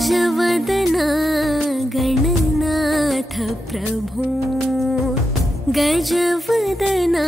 गजवदना गणनाथ प्रभो। गजवदना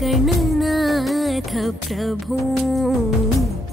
गणनाथ प्रभो।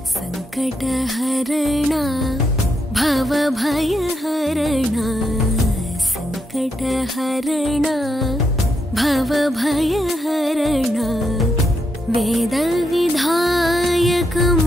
सङ्कटहरणा भवभयहरणा सङ्कटहरणा भवभयहरणा। वेदविधायकम्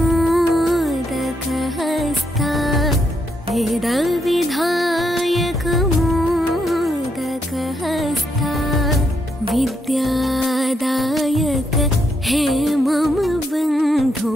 वेदविधायकमोदकहस्ता विद्यादायक हे मम बन्धो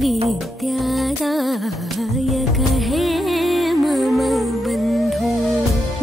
विद्यादायक हे मम बन्धो।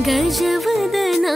गजवदना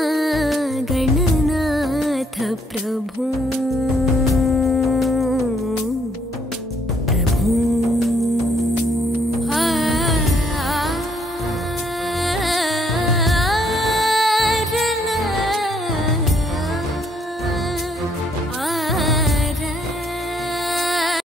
गणनाथ प्रभो।